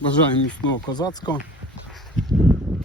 Бажаю міцного козацького.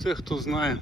Це хто знає.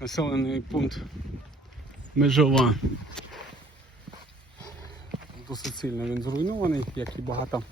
Населений пункт Межова. Досить сильно він зруйнований, як і багато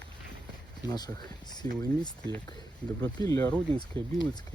наших сіл і міст, як Добропілля, Родінське, Білицьке,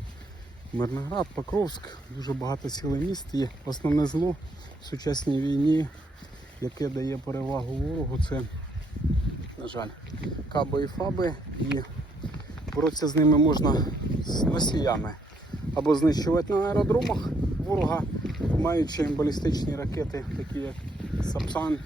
Мирноград, Покровськ. Дуже багато сіл і міст є. Основне зло в сучасній війні, яке дає перевагу ворогу, це, на жаль, каби і фаби. І боротися з ними можна з носіями або знищувати на аеродромах ворога, маючи балістичні ракети, такі як Сапсан,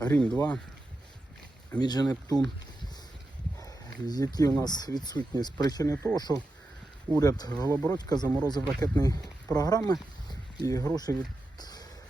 Грім 2, Міджа Нептун, які у нас відсутні з причини того, що уряд Голобородька заморозив ракетні програми і гроші від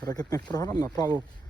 ракетних програм направив на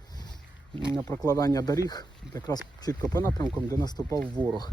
прокладання доріг якраз чітко по напрямкам, де наступав ворог.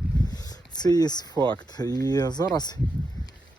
Це є факт. І зараз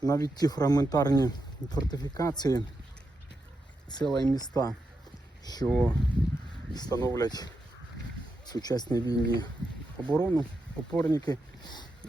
навіть ті фрагментарні фортифікації, села і міста, що становлять в сучасній війні оборону, опорники,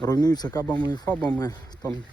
руйнуються кабами і фабами, там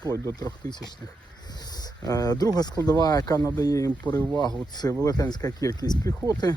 вплоть до трьохтисячних. Е, Друга складова, яка надає їм перевагу, це велетенська кількість піхоти,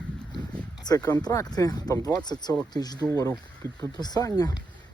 це контракти, там 20-40 тисяч доларів під підписання.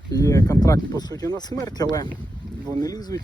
Є контракт по суті на смерть, але вони лізуть,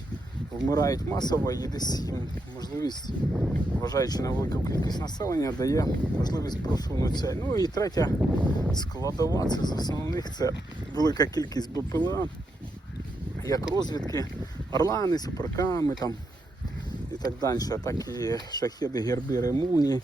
вмирають масово і десь їм можливість, вважаючи на велику кількість населення, дає можливість просунутися. Ну і третя складова, це з основних, це велика кількість БПЛА, як розвідки, орлани, суперками там і так далі, так і шахеди, гербіри, молнії,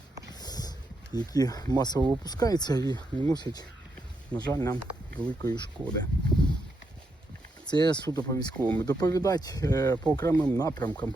які масово випускаються і наносять, на жаль, нам великої шкоди. Це суто по військовому. Доповідати е, по окремим напрямкам,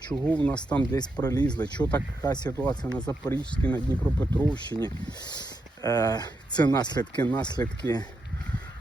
чого в нас там десь пролізли, що така ситуація на Запорізькій, на Дніпропетровщині. Е, Це наслідки, наслідки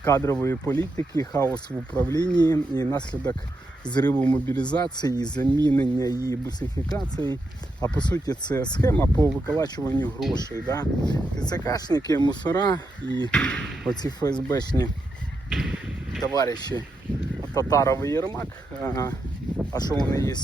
кадрової політики, хаос в управлінні і наслідок зриву мобілізації, замінення її бусифікації. А по суті, це схема по виколачуванню грошей. Да? ТЦКшники, мусора і оці ФСБшні товариші Татаров і Єрмак. А, що вони є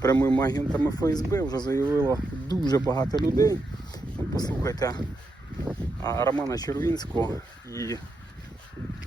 прямими агентами ФСБ, вже заявило дуже багато людей. От Послухайте Романа Червінського і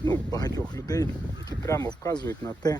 ну, багатьох людей, які прямо вказують на те,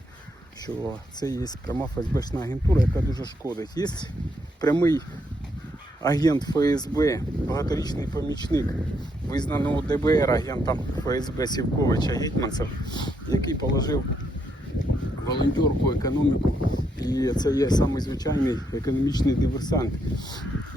що це є пряма ФСБшна агентура, яка дуже шкодить. Є прямий агент ФСБ, багаторічний помічник визнаного ДБР агентом ФСБ Сівковича Гетьманцев, який положив волонтерку економіку. І це є самий звичайний економічний диверсант.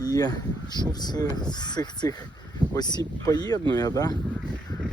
І що все з цих цих осіб поєднує, да?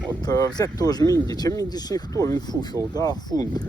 От е, взяти того ж Міндіча. Міндіч ніхто, він фуфіл, да? фунт.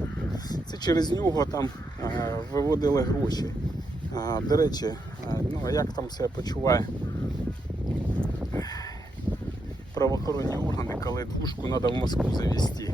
Це через нього там е, виводили гроші. До речі, е, ну як там себе почуває правоохоронні органи, коли двушку треба в Москву завести.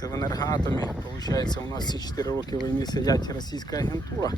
Це в енергоатомі. Виходить, у нас всі 4 роки війни сидять російська агентура.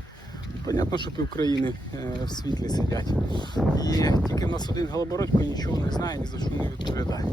Понятно, що півкраїни е, в світлі сидять. І тільки в нас один Голобородько нічого не знає, ні за що не відповідає.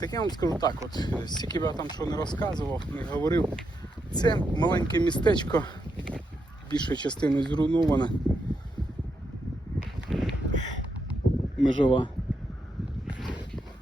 Так я вам скажу так, от е, стільки б я там що не розказував, не говорив. Це маленьке містечко, більшою частиною зруйноване. Межова.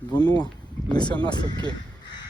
Воно несе наслідки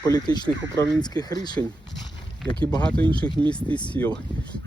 політичних управлінських рішень, як і багато інших міст і сіл.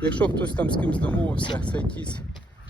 Якщо хтось там з кимось домовився сойтись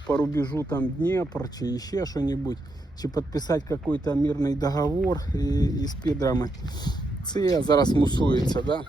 по рубежу там Дніпр чи ще що-небудь, чи підписати якийсь мирний договор і, і підрами, це зараз мусується. Да?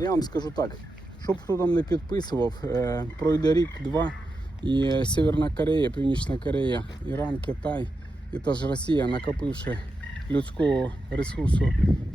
Я вам скажу так, щоб хто там не підписував, е, пройде рік-два і Северна Корея, Північна Корея, Іран, Китай і та ж Росія, накопивши людського ресурсу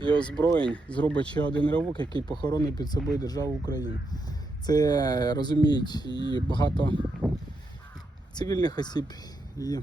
і озброєнь, зробить ще один ривок, який похоронить під собою державу Україну. Це розуміють і багато цивільних осіб, і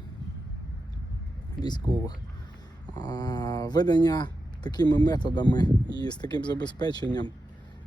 військових. А Ведення такими методами і з таким забезпеченням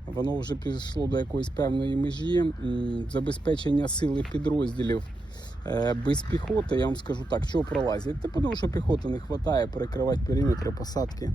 воно вже підійшло до якоїсь певної межі. Забезпечення сили підрозділів без піхоти, я вам скажу так, чого пролазять? Та тому що піхоти не вистачає перекривати периметри, посадки.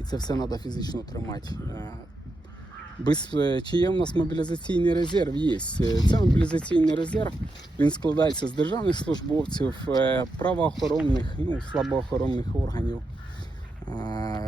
І це все треба фізично тримати. Е, Без, е, чи є в нас мобілізаційний резерв? Є. Е, Це мобілізаційний резерв. Він складається з державних службовців, е, правоохоронних, ну, слабоохоронних органів, е,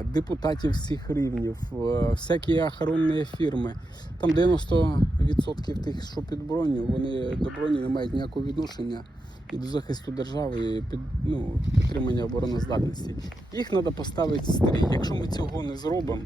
депутатів всіх рівнів, е, всякі охоронні фірми. Там 90% тих, що під броню, вони до броні не мають ніякого відношення і до захисту держави, і під, ну, підтримання обороноздатності. Їх треба поставити в стрій. Якщо ми цього не зробимо,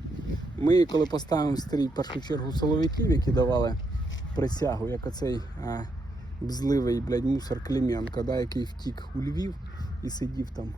ми, коли поставимо в стрій в першу чергу силовиків, які давали присягу, як оцей а, бзливий блядь, мусор Клименко, да, який втік у Львів і сидів там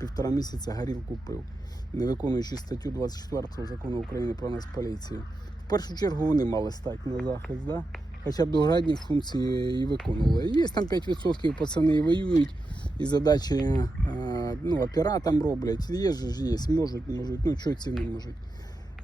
півтора місяця, горілку пив, не виконуючи статтю 24 закону України про нас поліцію. В першу чергу вони мали стати на захист, да? хоча б доградні функції і виконували. Є там 5% пацани воюють, і задачі е, ну, опера роблять. Є ж є, можуть, можуть, ну чого ці не можуть.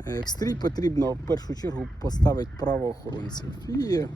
Е, В стрій потрібно в першу чергу поставити правоохоронців. І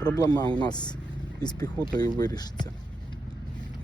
проблема у нас із піхотою вирішиться.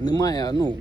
Немає, ну,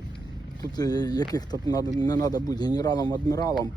тут е, яких-то не треба бути генералом, адміралом.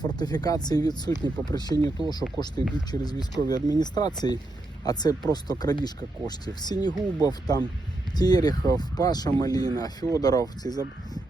Фортифікації відсутні по причині того, що кошти йдуть через військові адміністрації, а це просто крадіжка коштів. Сінігубов, там, Терехов, Паша Маліна, Федоров. Ці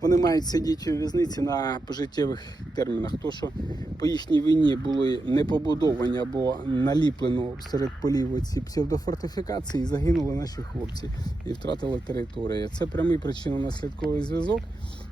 Вони мають сидіти у в'язниці на пожиттєвих термінах. То, що по їхній війні були не побудовані або наліплено серед полів ці псевдофортифікації, загинули наші хлопці і втратили території. Це прямий причинно-наслідковий зв'язок.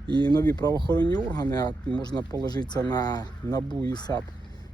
І нові правоохоронні органи, а можна положитися на НАБУ і САП,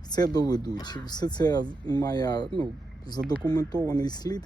це доведуть. Все це має ну, задокументований слід.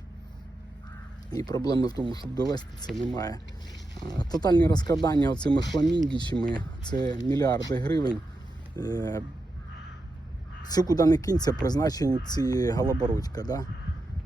І проблеми в тому, щоб довести це немає. Тотальні розкрадання оцими хламіндічами це мільярди гривень. Все, куди не кинься, призначені ці Галабородька. Да?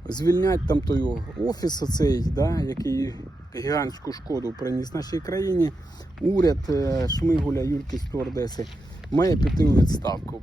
Звільнять там той офіс, оцей, да, який гігантську шкоду приніс нашій країні. Уряд е, Шмигуля, Юрки Стюардеси має піти у відставку.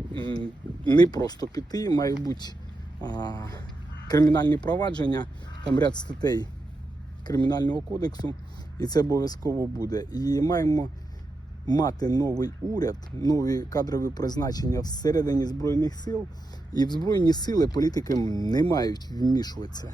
Не просто піти, має бути а, кримінальні провадження, там ряд статей Кримінального кодексу, і це обов'язково буде. І маємо мати новий уряд, нові кадрові призначення всередині Збройних сил. І в Збройні сили політики не мають вмішуватися.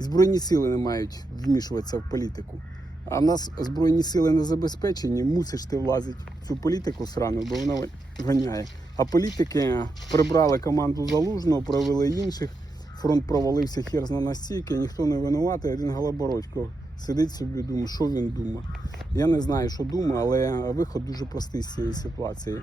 І Збройні сили не мають вмішуватися в політику. А в нас Збройні сили не забезпечені, мусиш ти влазити в цю політику срану, бо вона ганяє. А політики прибрали команду залужного, провели інших. Фронт провалився хер зна настільки, ніхто не винуватий, один Галабородько сидить собі, думає, що він думає. Я не знаю, що думає, але виход дуже простий з цієї ситуації.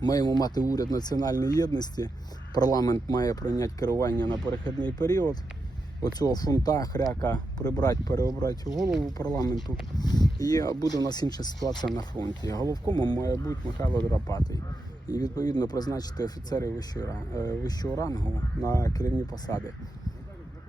Маємо мати уряд національної єдності. Парламент має прийняти керування на перехідний період. Оцього фунта, хряка прибрати, переобрати голову парламенту. І буде у нас інша ситуація на фронті. Головкомом має бути Михайло Драпатий. І відповідно призначити офіцерів вищого, е, рангу на керівні посади.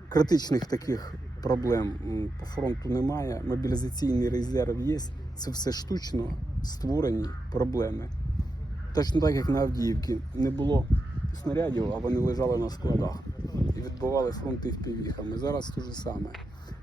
Критичних таких проблем по фронту немає. Мобілізаційний резерв є. Це все штучно створені проблеми. Точно так, як на Авдіївці. Не було снарядів, а вони лежали на складах і відбивали фронти впівіхами. Зараз те ж саме.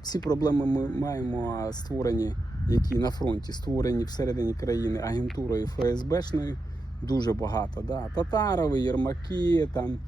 Всі проблеми ми маємо створені, які на фронті, створені всередині країни агентурою ФСБшною. Дуже багато. Да? Татарови, Єрмаки, там,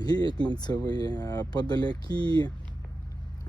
Гетьманцеви, е, Подоляки,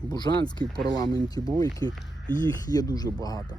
Бужанські в парламенті, Бойки. Їх є дуже багато.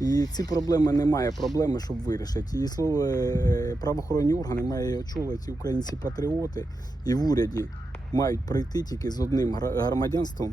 І ці проблеми немає проблеми, щоб вирішити. І слово е, правоохоронні органи мають очолити українці патріоти і в уряді мають прийти тільки з одним громадянством,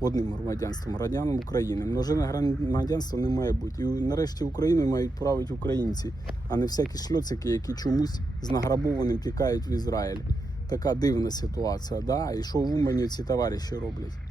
одним громадянством, громадянам України. Множина громадянства не має бути. І нарешті Україною мають правити українці, а не всякі шльоцики, які чомусь з награбованим тікають в Ізраїль. Така дивна ситуація. Да? І що в Умані ці товариші роблять?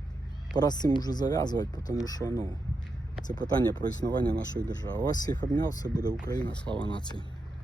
Пора з цим вже зав'язувати, тому що ну, це питання про існування нашої держави. Вас всіх обняв, все буде Україна, слава нації.